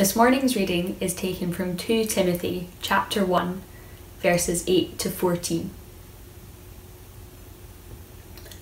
This morning's reading is taken from 2 Timothy chapter 1 verses 8 to 14.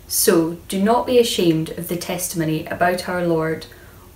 So do not be ashamed of the testimony about our Lord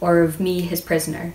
or of me his prisoner.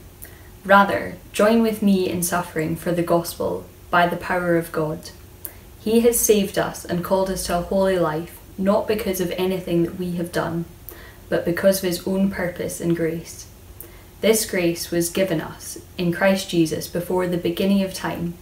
Rather, join with me in suffering for the gospel by the power of God. He has saved us and called us to a holy life, not because of anything that we have done, but because of his own purpose and grace. This grace was given us in Christ Jesus before the beginning of time,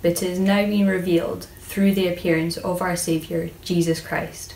but is now been revealed through the appearance of our Saviour, Jesus Christ,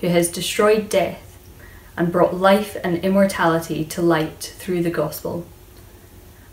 who has destroyed death and brought life and immortality to light through the gospel.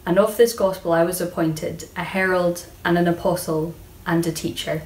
And of this gospel I was appointed a herald and an apostle and a teacher.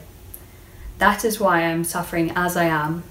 That is why I am suffering as I am.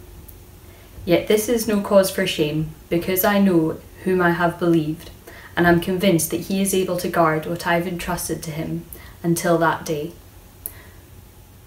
Yet this is no cause for shame, because I know whom I have believed, and I'm convinced that he is able to guard what I have entrusted to him until that day.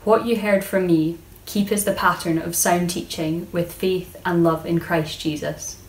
What you heard from me, keep as the pattern of sound teaching with faith and love in Christ Jesus.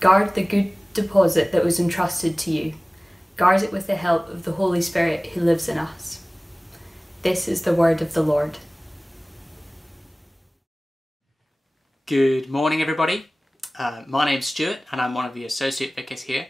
Guard the good deposit that was entrusted to you. Guard it with the help of the Holy Spirit who lives in us. This is the word of the Lord. Good morning, everybody. Uh, my name's Stuart, and I'm one of the associate vicars here.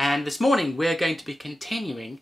And this morning we're going to be continuing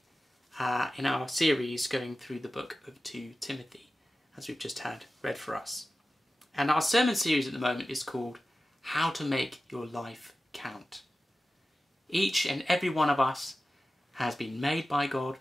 uh, in our series going through the book of 2 Timothy, as we've just had read for us. And our sermon series at the moment is called How to Make Your Life Count. Each and every one of us has been made by God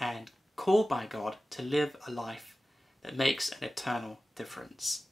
and called by God to live a life that makes an eternal difference.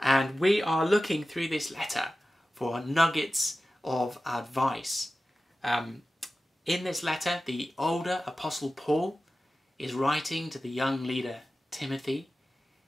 And we are looking through this letter for nuggets of advice um, in this letter, the older Apostle Paul is writing to the young leader Timothy,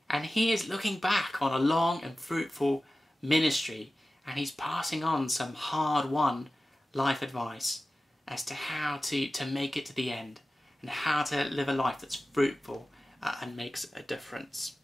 and he is looking back on a long and fruitful ministry, and he's passing on some hard won life advice as to how to, to make it to the end and how to live a life that's fruitful uh, and makes a difference.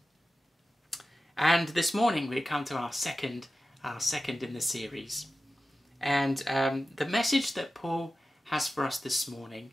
And this morning we come to our second, our second in the series. And um, the message that Paul has for us this morning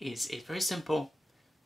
is, is very simple,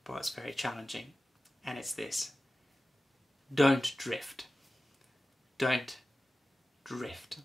but it's very challenging. And it's this don't drift. Don't drift.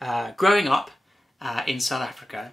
Uh, growing up uh, in South Africa,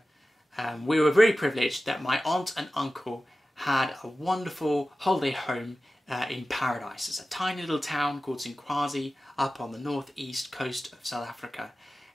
um, we were very privileged that my aunt and uncle had a wonderful holiday home uh, in Paradise. It's a tiny little town called Zinkwazi up on the northeast coast of South Africa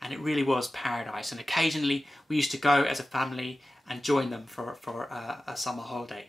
and it really was paradise. And occasionally we used to go as a family and join them for, for uh, a summer holiday.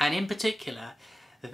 And in particular,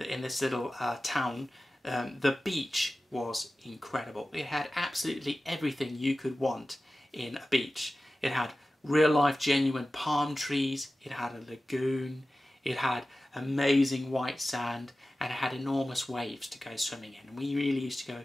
in this little uh, town, um, the beach was incredible. It had absolutely everything you could want in a beach. It had real life genuine palm trees, it had a lagoon, it had amazing white sand, and it had enormous waves to go swimming in. We really used to go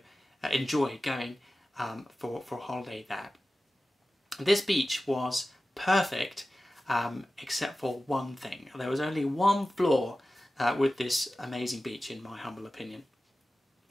uh, enjoy going um, for, for a holiday there. This beach was perfect um, except for one thing. There was only one flaw uh, with this amazing beach in my humble opinion.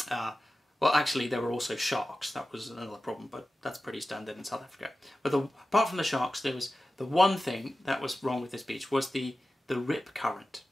Uh, well, actually, there were also sharks. That was another problem, but that's pretty standard in South Africa. But the, apart from the sharks, there was the one thing that was wrong with this beach was the, the rip current.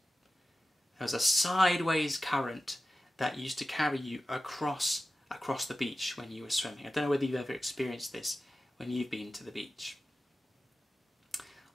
There was a sideways current that used to carry you across across the beach when you were swimming. I don't know whether you've ever experienced this when you've been to the beach.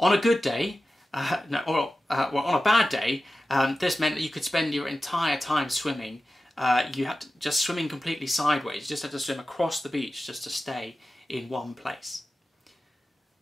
On a good day, uh, no, or uh, well, on a bad day, um, this meant that you could spend your entire time swimming. Uh, you had to, just swimming completely sideways. You just had to swim across the beach just to stay in one place.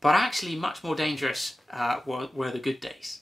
But actually, much more dangerous uh, were, were, the good days.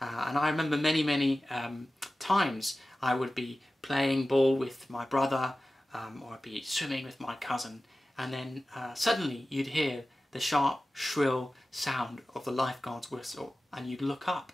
Uh, and I remember many, many um, times I would be playing ball with my brother um, or I'd be swimming with my cousin, and then uh, suddenly you'd hear the sharp, shrill sound of the lifeguard's whistle, and you'd look up,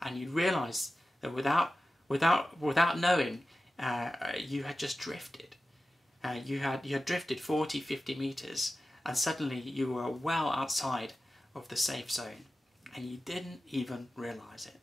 and you'd realise that without, without, without knowing, uh, you had just drifted. Uh, you had you had drifted 40, 50 meters, and suddenly you were well outside of the safe zone, and you didn't even realise it.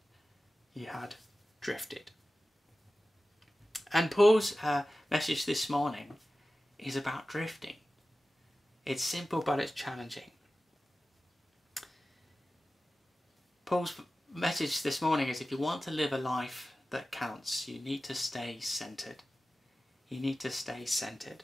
You had drifted. And Paul's uh, message this morning is about drifting. It's simple, but it's challenging. Paul's message this morning is if you want to live a life that counts, you need to stay centered. You need to stay centered.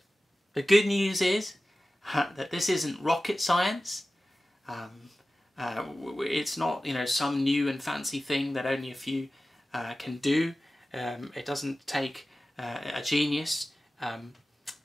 The good news is that this isn't rocket science. Um, uh, it's not, you know, some new and fancy thing that only a few uh, can do. Um, it doesn't take uh, a genius. Um,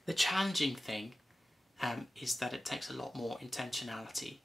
the challenging thing um, is that it takes a lot more intentionality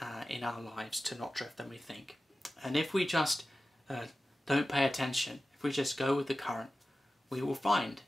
uh, in our lives to not drift than we think. And if we just uh, don't pay attention, if we just go with the current, we will find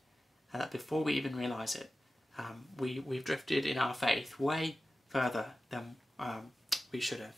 that before we even realize it, um, we, we've drifted in our faith way further than um, we should have.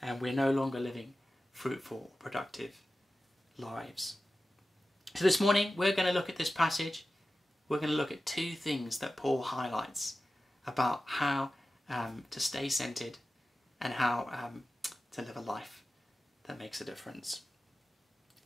And we're no longer living fruitful, productive lives. So this morning, we're going to look at this passage. We're going to look at two things that Paul highlights about how um, to stay centered and how um, to live a life that makes a difference.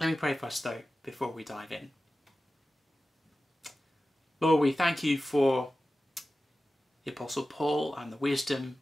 Let me pray for us though before we dive in. Lord, we thank you for the Apostle Paul and the wisdom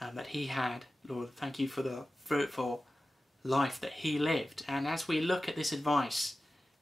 um, that he had. Lord, thank you for the fruitful life that he lived. And as we look at this advice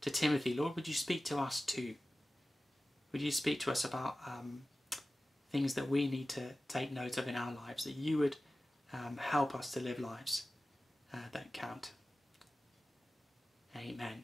to Timothy, Lord, would you speak to us too? Would you speak to us about um, things that we need to take note of in our lives, that you would um, help us to live lives uh, that count. Amen.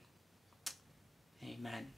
Amen.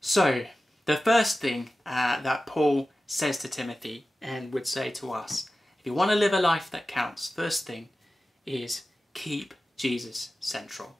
So, the first thing uh, that Paul says to Timothy and would say to us, if you want to live a life that counts, first thing is keep Jesus central.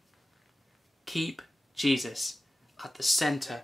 Keep Jesus at the centre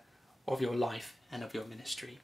of your life and of your ministry.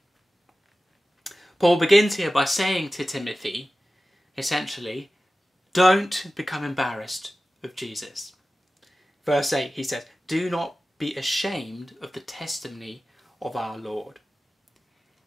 Paul begins here by saying to Timothy, essentially, don't become embarrassed of Jesus. Verse 8, he says, Do not be ashamed of the testimony of our Lord.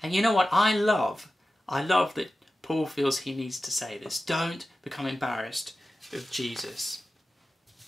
And you know what? I love, I love that Paul feels he needs to say this. Don't become embarrassed of Jesus.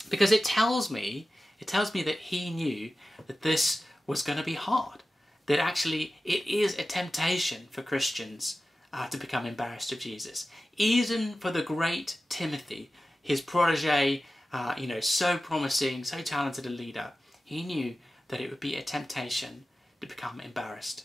Because it tells me, it tells me that he knew that this was going to be hard. That actually it is a temptation for Christians uh, to become embarrassed of Jesus. Even for the great Timothy, his protege, uh, you know, so promising, so talented a leader, he knew that it would be a temptation to become embarrassed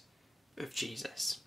of Jesus.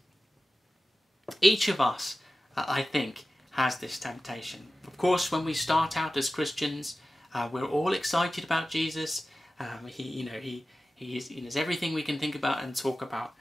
Each of us, uh, I think, has this temptation. Of course, when we start out as Christians, uh, we're all excited about Jesus. Um, he, you know, he, he is, he is everything we can think about and talk about.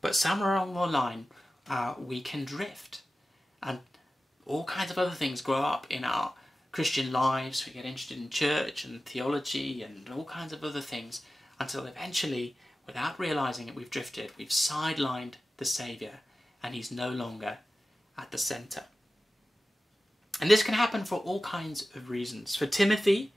But somewhere along the line, uh, we can drift. And all kinds of other things grow up in our Christian lives. We get interested in church and theology and all kinds of other things until eventually, without realizing it, we've drifted. We've sidelined the Saviour and He's no longer at the centre. And this can happen for all kinds of reasons. For Timothy,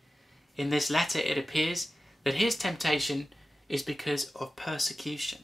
in this letter, it appears that his temptation is because of persecution.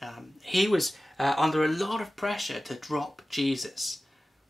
Um, he was uh, under a lot of pressure to drop Jesus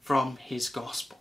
from his gospel.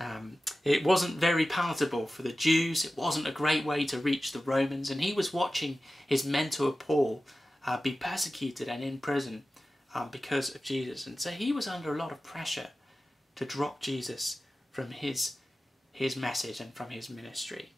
Um, it wasn't very palatable for the Jews, it wasn't a great way to reach the Romans, and he was watching his mentor Paul uh, be persecuted and in prison um, because of Jesus. And so he was under a lot of pressure to drop Jesus from his, his message and from his ministry.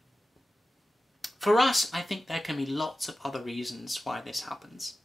For us, I think there can be lots of other reasons why this happens.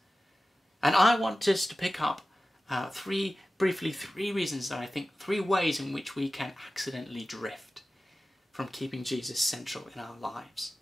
And I want us to pick up uh, three, briefly, three reasons that I think, three ways in which we can accidentally drift from keeping Jesus central in our lives.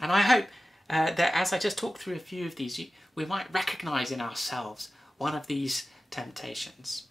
And I hope uh, that as I just talked through a few of these, we might recognize in ourselves one of these temptations.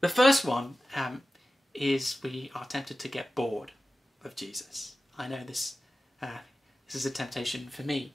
The first one um, is we are tempted to get bored of Jesus. I know this, uh, this is a temptation for me.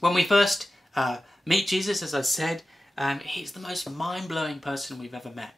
When we first uh, meet Jesus, as I said, um, he's the most mind-blowing person we've ever met.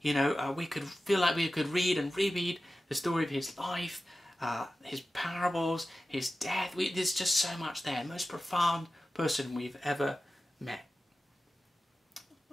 You know, uh, we could feel like we could read and reread the story of his life, uh, his parables, his death. We, there's just so much there. The most profound person we've ever met.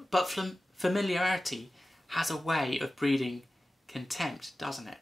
But fam familiarity has a way of breeding contempt, doesn't it?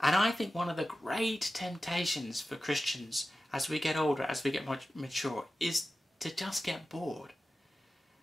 And I think one of the great temptations for Christians as we get older, as we get more mature, is to just get bored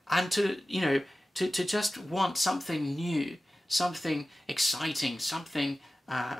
and to, you know, to, to just want something new, something exciting, something, uh,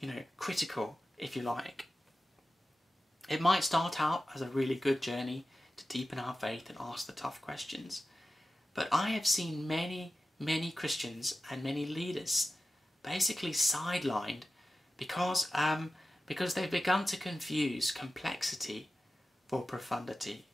you know, critical, if you like. It might start out as a really good journey to deepen our faith and ask the tough questions. But I have seen many, many Christians and many leaders basically sidelined because, um, because they've begun to confuse complexity for profundity.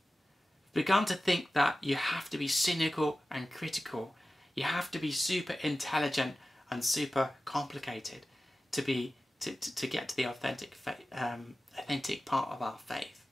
Begun to think that you have to be cynical and critical. You have to be super intelligent and super complicated to be to, to, to get to the authentic um, authentic part of our faith.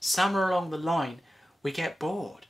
Somewhere along the line, we get bored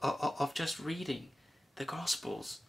of, of, of just reading the Gospels,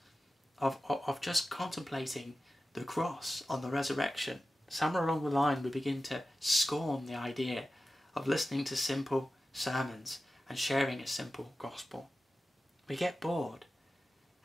of, of, of just contemplating the cross on the resurrection. Somewhere along the line, we begin to scorn the idea of listening to simple sermons and sharing a simple gospel. We get bored,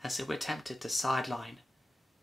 and so we're tempted to sideline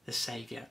the Saviour.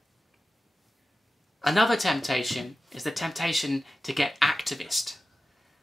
Another temptation is the temptation to get activist.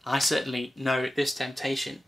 I certainly know this temptation.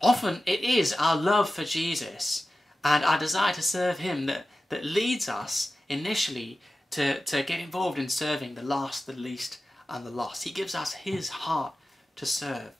Often it is our love for Jesus and our desire to serve Him that, that leads us initially to, to get involved in serving the last, the least, and the lost. He gives us His heart to serve.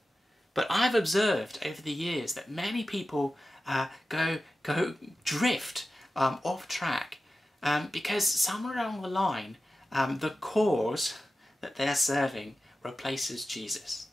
But I've observed over the years that many people uh, go go drift um, off track um, because somewhere along the line, um, the cause that they're serving replaces Jesus.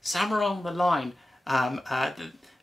Somewhere along the line, um, uh,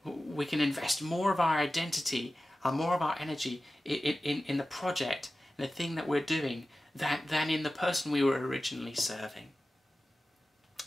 we can invest more of our identity, uh, more of our energy in, in, in the project, in the thing that we're doing, than, than in the person we were originally serving.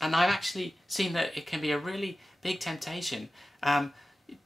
And I've actually seen that it can be a really big temptation um,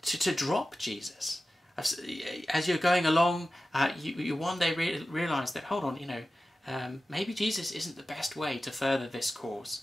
to, to drop Jesus. As you're going along, uh, you, you one day re- realize that, hold on, you know, um, maybe Jesus isn't the best way to further this cause.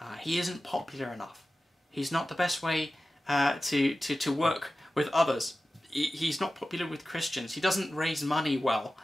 Uh, he isn't popular enough. He's not the best way uh, to, to, to work with others. He, he's not popular with Christians. He doesn't raise money well.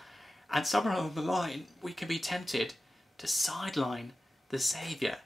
And somewhere along the line, we can be tempted to sideline the Saviour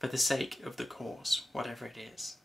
for the sake of the cause, whatever it is.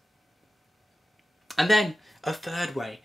And then a third way,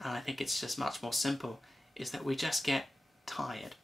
and I think it's just much more simple, is that we just get tired.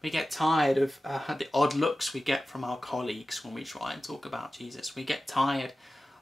We get tired of uh, the odd looks we get from our colleagues when we try and talk about Jesus. We get tired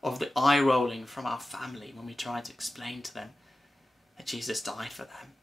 of the eye rolling from our family when we try to explain to them that Jesus died for them.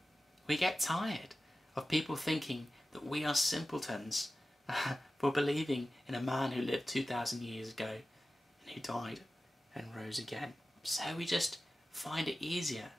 We get tired of people thinking that we are simpletons for believing in a man who lived 2,000 years ago and who died and rose again. So we just find it easier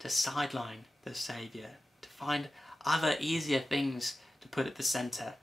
to sideline the Saviour, to find other easier things to put at the centre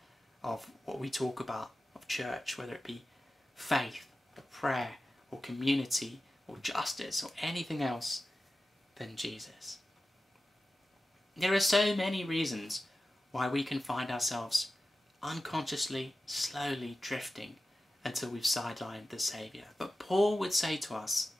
of what we talk about of church, whether it be faith or prayer or community or justice or anything else than Jesus. There are so many reasons why we can find ourselves unconsciously, slowly drifting until we've sidelined the Saviour. But Paul would say to us,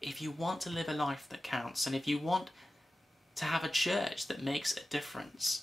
if you want to live a life that counts, and if you want to have a church that makes a difference,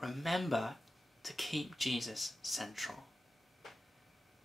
remember to keep Jesus central.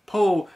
Paul,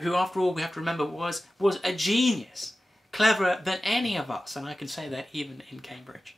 who after all we have to remember was, was a genius, cleverer than any of us, and I can say that even in Cambridge.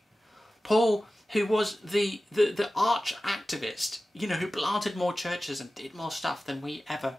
Paul who was the, the, the arch activist, you know, who planted more churches and did more stuff than we ever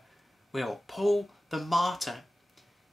will. Paul the martyr,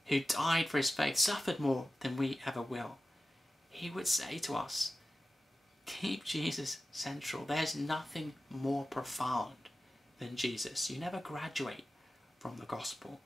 who died for his faith, suffered more than we ever will. He would say to us, keep Jesus central. There's nothing more profound than Jesus. You never graduate from the gospel.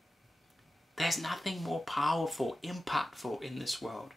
There's nothing more powerful, impactful in this world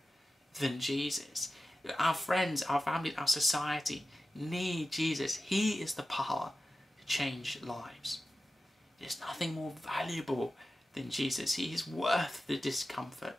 than Jesus. Our friends, our family, our society need Jesus. He is the power to change lives. There's nothing more valuable than Jesus. He is worth the discomfort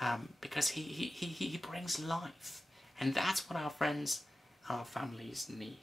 um, because he, he, he, he brings life. And that's what our friends our families need.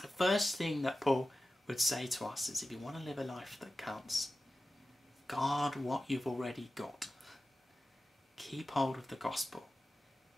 The first thing that Paul would say to us is if you want to live a life that counts, guard what you've already got. Keep hold of the gospel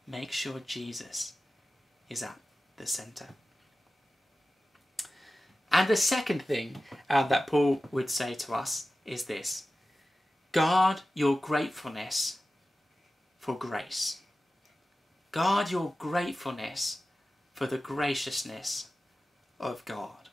make sure Jesus is at the center. And the second thing uh, that Paul would say to us is this guard your gratefulness for grace. Guard your gratefulness for the graciousness of God.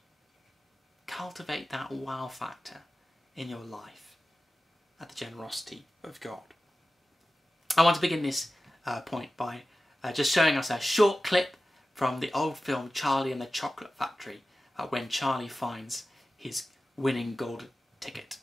Cultivate that wow factor in your life at the generosity of God. I want to begin this uh, point by uh, just showing us a short clip from the old film Charlie and the Chocolate Factory uh, when Charlie finds his winning gold ticket.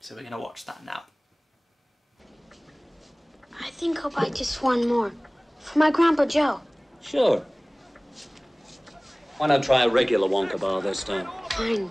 So we're going to watch that now. I think I'll buy just one more. For my Grandpa Joe. Sure. Why not try a regular Wonka bar this time? Fine.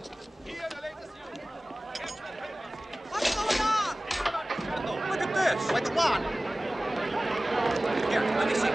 What's going on? Look at this. Which one? Here, let me see.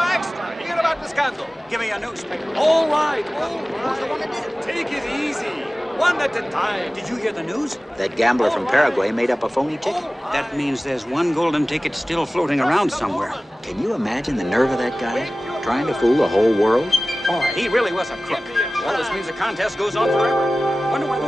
Extra, extra. Hear about the scandal. Give me a newspaper. All right, all Who's the one that did it? Take it easy. One at a time. Did you hear the news? That gambler from Paraguay made up a phony ticket. That means there's one golden ticket still floating around somewhere. Can you imagine the nerve of that guy? Trying to fool the whole world? Boy, he really was a crook. Well, this means the contest goes on forever. Wonder when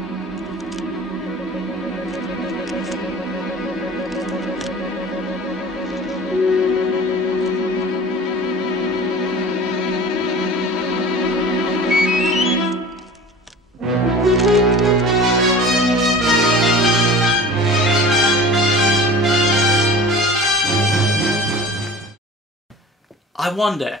wonder,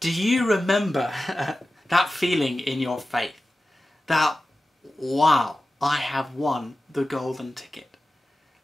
do you remember that feeling in your faith? That, wow, I have won the golden ticket.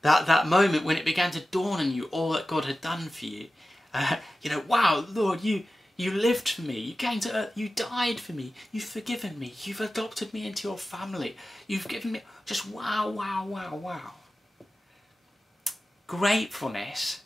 That, that moment when it began to dawn on you all that God had done for you. Uh, you know, wow, Lord, you, you lived for me. You came to earth. You died for me. You've forgiven me. You've adopted me into your family. You've given me just wow, wow, wow, wow. Gratefulness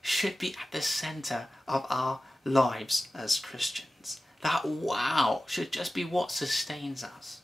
should be at the centre of our lives as Christians. That wow should just be what sustains us.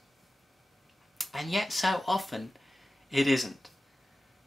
And yet, so often, it isn't.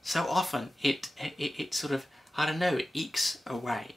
So often, it, it, it sort of, I don't know, it ekes away.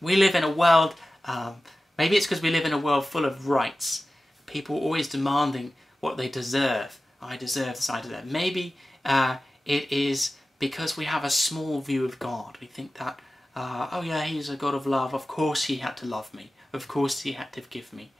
We live in a world, um, maybe it's because we live in a world full of rights. People always demanding what they deserve. I deserve this, I deserve. That. Maybe uh, it is because we have a small view of God. We think that, uh, oh yeah, he's a God of love. Of course he had to love me. Of course he had to forgive me.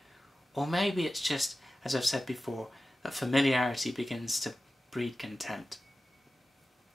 Or maybe it's just, as I've said before, that familiarity begins to breed contempt.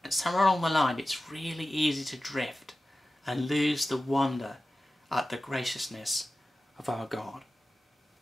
And somewhere along the line, it's really easy to drift and lose the wonder at the graciousness of our God.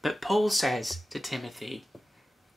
But Paul says to Timothy,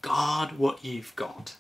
guard what you've got.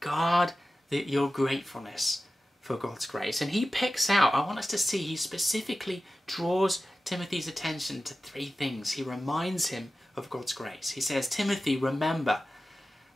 Guard the, your gratefulness for God's grace. And he picks out, I want us to see, he specifically draws Timothy's attention to three things. He reminds him of God's grace. He says, Timothy, remember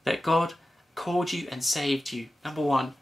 that God called you and saved you, number one,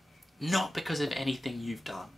not because of anything you've done.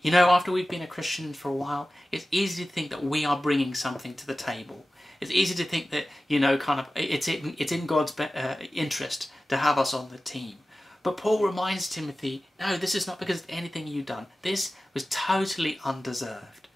You know, after we've been a Christian for a while, it's easy to think that we are bringing something to the table. It's easy to think that, you know, kind of, it's in, it's in God's uh, interest to have us on the team. But Paul reminds Timothy, no, this is not because of anything you've done. This was totally undeserved.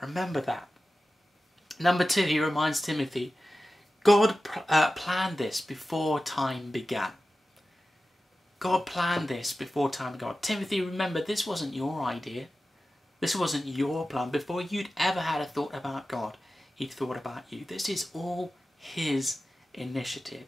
Remember that. Number two, he reminds Timothy, God uh, planned this before time began. God planned this before time began. Timothy, remember, this wasn't your idea. This wasn't your plan. Before you'd ever had a thought about God, he thought about you. This is all his initiative.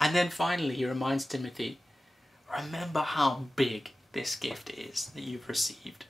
And then finally, he reminds Timothy, remember how big this gift is that you've received.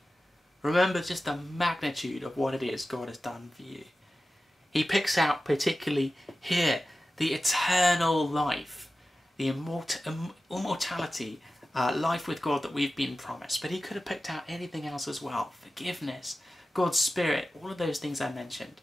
Remember just the magnitude of what it is God has done for you. He picks out particularly here the eternal life, the immort- immortality, uh, life with God that we've been promised. But he could have picked out anything else as well forgiveness, God's Spirit, all of those things I mentioned.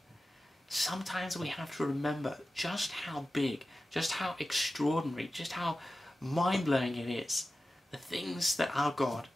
Sometimes we have to remember just how big, just how extraordinary, just how mind blowing it is the things that our God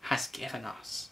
has given us.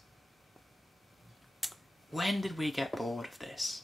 When did we get bored of this?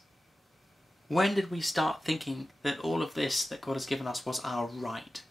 When did we start thinking that all of this that God has given us was our right?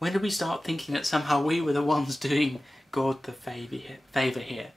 When did we start thinking that somehow we were the ones doing God the favour here?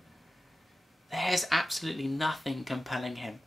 There's absolutely nothing compelling him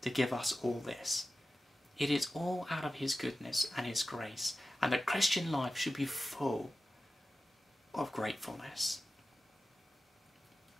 to give us all this. It is all out of his goodness and his grace, and the Christian life should be full of gratefulness.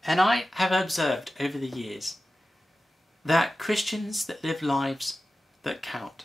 And I have observed over the years that Christians that live lives that count,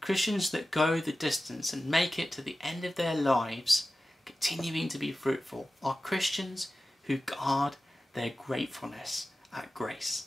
Christians that go the distance and make it to the end of their lives, continuing to be fruitful, are Christians who guard their gratefulness at grace.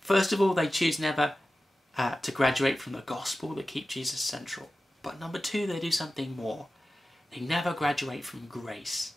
First of all, they choose never uh, to graduate from the gospel that keep Jesus central. But number two, they do something more. They never graduate from grace.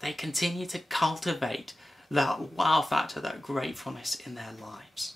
They continue to cultivate that wow factor, that gratefulness in their lives.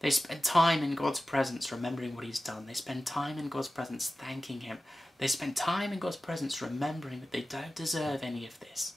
They spend time in God's presence remembering what He's done. They spend time in God's presence thanking Him. They spend time in God's presence remembering that they don't deserve any of this.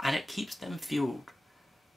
And it keeps them fueled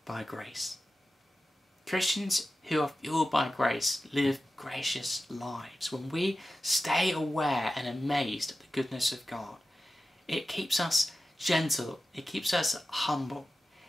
by grace. Christians who are fueled by grace live gracious lives. When we stay aware and amazed at the goodness of God, it keeps us gentle, it keeps us humble,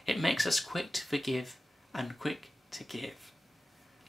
it makes us quick to forgive and quick to give.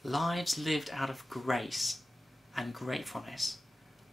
Lives lived out of grace and gratefulness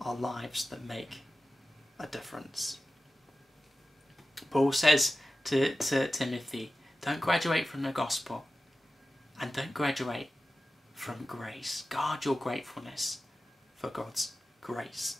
are lives that make a difference. Paul says to, to Timothy, don't graduate from the gospel and don't graduate from grace. Guard your gratefulness for God's grace.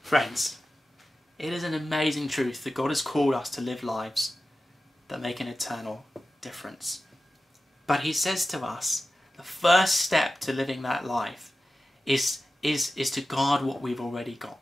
Friends, it is an amazing truth that God has called us to live lives that make an eternal difference. But He says to us, the first step to living that life is, is, is to guard what we've already got.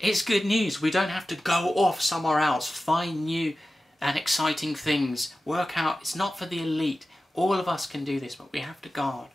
It's good news. We don't have to go off somewhere else, find new and exciting things, work out. It's not for the elite. All of us can do this, but we have to guard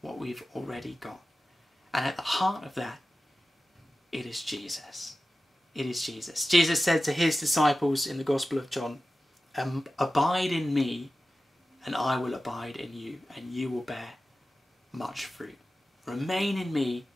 what we've already got. And at the heart of that, it is Jesus. It is Jesus. Jesus said to his disciples in the Gospel of John, Abide in me, and I will abide in you, and you will bear much fruit. Remain in me,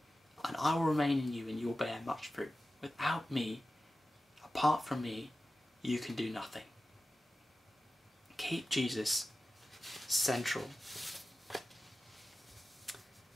and I will remain in you, and you'll bear much fruit. Without me, apart from me, you can do nothing. Keep Jesus central.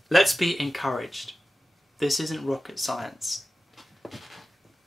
Let's be encouraged. This isn't rocket science.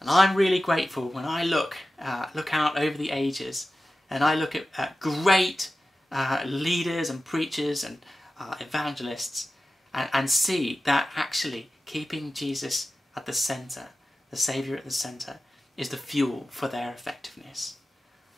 And I'm really grateful when I look uh, look out over the ages and I look at, at great uh, leaders and preachers and uh, evangelists and, and see that actually keeping Jesus at the centre, the Saviour at the centre, is the fuel for their effectiveness.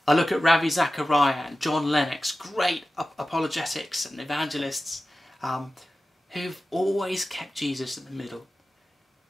I look at Ravi Zacharias and John Lennox, great apologetics and evangelists um, who've always kept Jesus in the middle,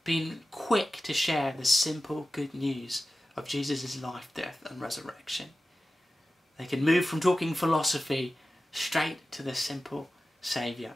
been quick to share the simple good news of Jesus' life, death, and resurrection. They can move from talking philosophy straight to the simple Saviour.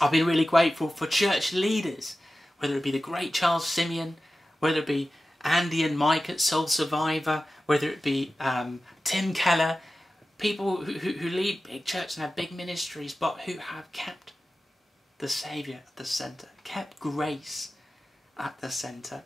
I've been really grateful for church leaders, whether it be the great Charles Simeon, whether it be Andy and Mike at Soul Survivor, whether it be um, Tim Keller, people who, who, lead big churches and have big ministries, but who have kept the Saviour at the centre, kept grace at the centre,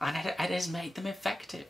and it, it has made them effective.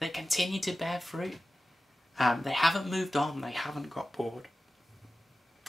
They continue to bear fruit. Um, they haven't moved on, they haven't got bored.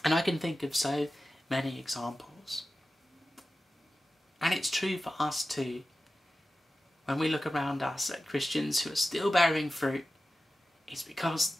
And I can think of so many examples. And it's true for us too when we look around us at Christians who are still bearing fruit, it's because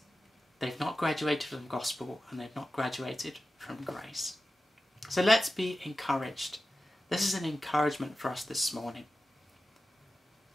they've not graduated from gospel and they've not graduated from grace. So let's be encouraged. This is an encouragement for us this morning.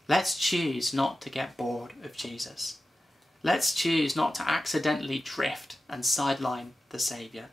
Let's choose not to get bored of Jesus. Let's choose not to accidentally drift and sideline the Saviour.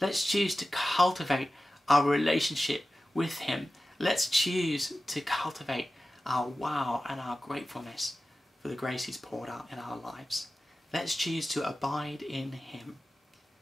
Let's choose to cultivate our relationship with Him. Let's choose to cultivate our wow and our gratefulness for the grace He's poured out in our lives. Let's choose to abide in Him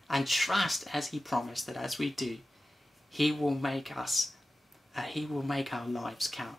and trust as He promised that as we do, He will make us, uh, He will make our lives count.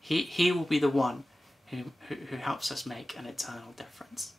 He, he will be the one who, who, who helps us make an eternal difference.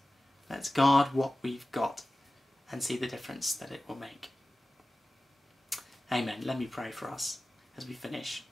Let's guard what we've got and see the difference that it will make. Amen. Let me pray for us as we finish.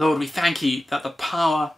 Lord, we thank you that the power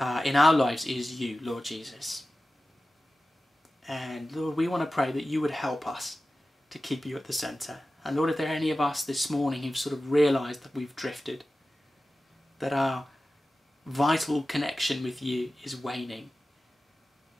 uh, in our lives is you, Lord Jesus. And Lord, we want to pray that you would help us to keep you at the centre. And Lord, if there are any of us this morning who've sort of realised that we've drifted, that our vital connection with you is waning,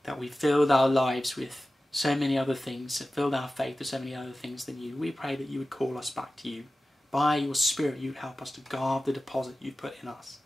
that we've filled our lives with so many other things, filled our faith with so many other things than you, we pray that you would call us back to you. By your Spirit, you'd help us to guard the deposit you put in us.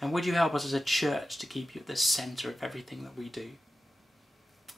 And would you help us as a church to keep you at the centre of everything that we do?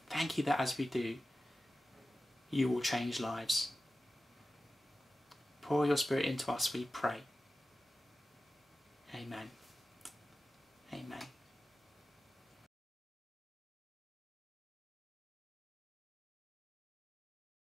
Thank you that as we do, you will change lives. Pour your Spirit into us, we pray. Amen. Amen.